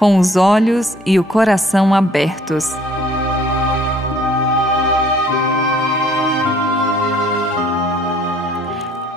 com os olhos e o coração abertos.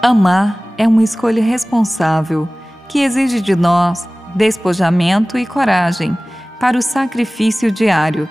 Amar é uma escolha responsável que exige de nós despojamento e coragem para o sacrifício diário.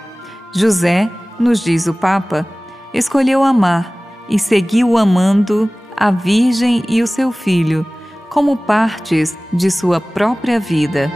José, nos diz o Papa, escolheu amar e seguiu amando a Virgem e o seu filho como partes de sua própria vida.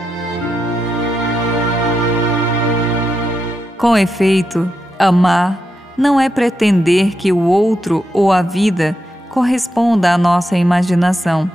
Com efeito, amar não é pretender que o outro ou a vida corresponda à nossa imaginação.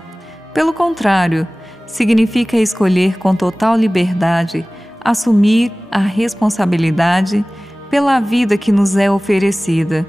Pelo contrário, significa escolher com total liberdade assumir a responsabilidade pela vida que nos é oferecida.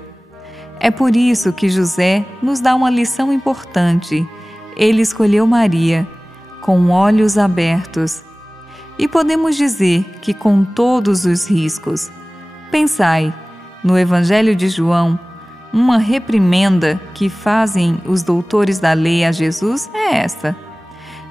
É por isso que José nos dá uma lição importante. Ele escolheu Maria com olhos abertos e podemos dizer que com todos os riscos. Pensai, no Evangelho de João, uma reprimenda que fazem os doutores da lei a Jesus é esta: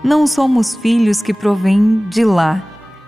Não somos filhos que provêm de lá,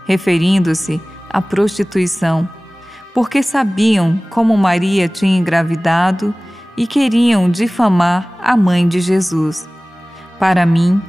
referindo-se à prostituição, porque sabiam como Maria tinha engravidado e queriam difamar a mãe de Jesus. Para mim,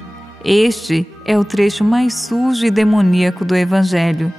este é o trecho mais sujo e demoníaco do Evangelho.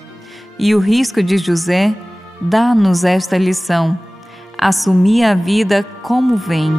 E o risco de José dá-nos esta lição: assumir a vida como vem.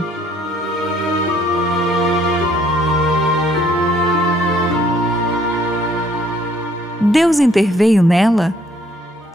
Deus interveio nela?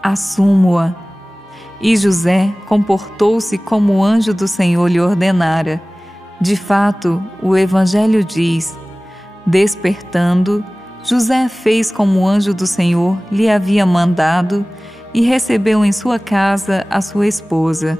Assumo-a. E José comportou-se como o anjo do Senhor lhe ordenara. De fato, o Evangelho diz: Despertando, José fez como o anjo do Senhor lhe havia mandado e recebeu em sua casa a sua esposa.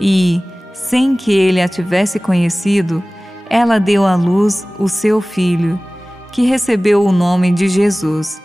E, sem que ele a tivesse conhecido, ela deu à luz o seu filho, que recebeu o nome de Jesus.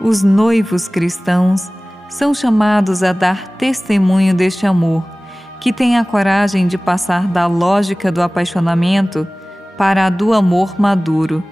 Os noivos cristãos são chamados a dar testemunho deste amor, que tem a coragem de passar da lógica do apaixonamento para a do amor maduro.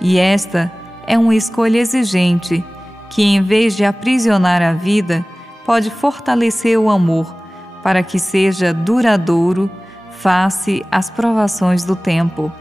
E esta é uma escolha exigente que, em vez de aprisionar a vida, pode fortalecer o amor para que seja duradouro face às provações do tempo.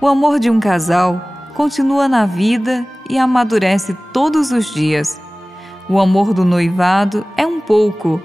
O amor de um casal continua na vida e amadurece todos os dias. O amor do noivado é um pouco,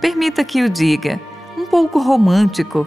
permita que o diga, um pouco romântico.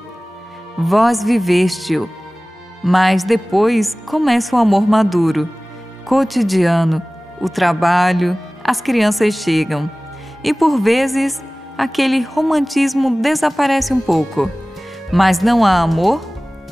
Vós viveste-o mas depois começa o amor maduro, cotidiano, o trabalho, as crianças chegam. E por vezes aquele romantismo desaparece um pouco. Mas não há amor?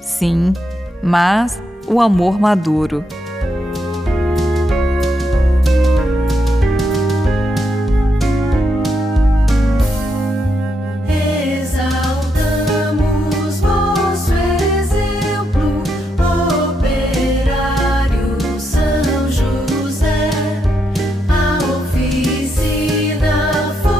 Sim, mas o amor maduro.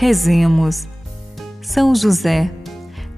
Rezemos. São José,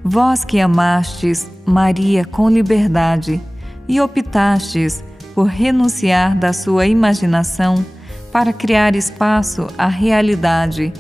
vós que amastes Maria com liberdade e optastes por renunciar da sua imaginação para criar espaço à realidade,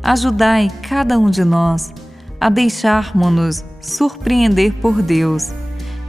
ajudai cada um de nós a deixarmos-nos surpreender por Deus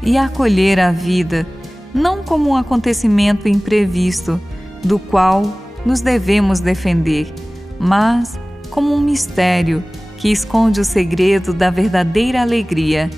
e acolher a vida não como um acontecimento imprevisto do qual nos devemos defender, mas como um mistério que esconde o segredo da verdadeira alegria.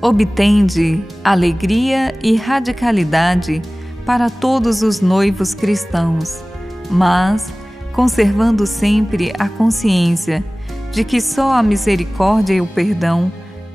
Obtende alegria e radicalidade para todos os noivos cristãos, mas conservando sempre a consciência de que só a misericórdia e o perdão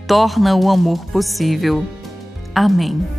tornam o amor possível. Amém.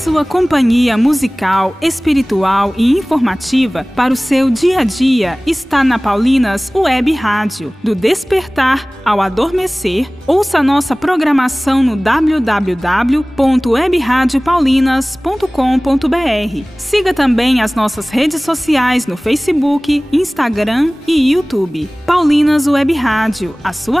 Sua companhia musical, espiritual e informativa para o seu dia a dia está na Paulinas Web Rádio. Do despertar ao adormecer, ouça nossa programação no www.webradiopaulinas.com.br. Siga também as nossas redes sociais no Facebook, Instagram e YouTube. Paulinas Web Rádio, a sua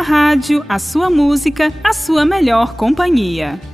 rádio, a sua música, a sua melhor companhia.